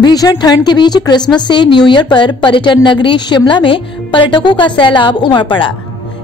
भीषण ठंड के बीच क्रिसमस से न्यू ईयर पर पर्यटन नगरी शिमला में पर्यटकों का सैलाब उमड़ पड़ा।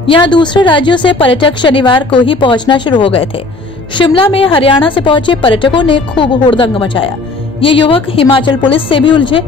यहाँ दूसरे राज्यों से पर्यटक शनिवार को ही पहुँचना शुरू हो गए थे। शिमला में हरियाणा से पहुँचे पर्यटकों ने खूब हुड़दंग मचाया। ये युवक हिमाचल पुलिस से भी उलझे।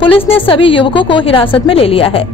पुलिस ने सभी युवकों को हिरासत में ले लिया है।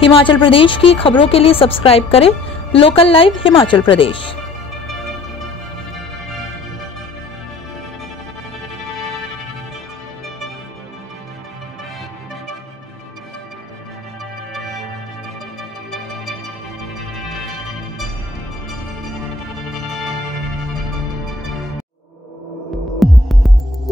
हिमाचल प्रदेश की खबरों के लिए सब्सक्राइब करें। Local live Himachal Pradesh.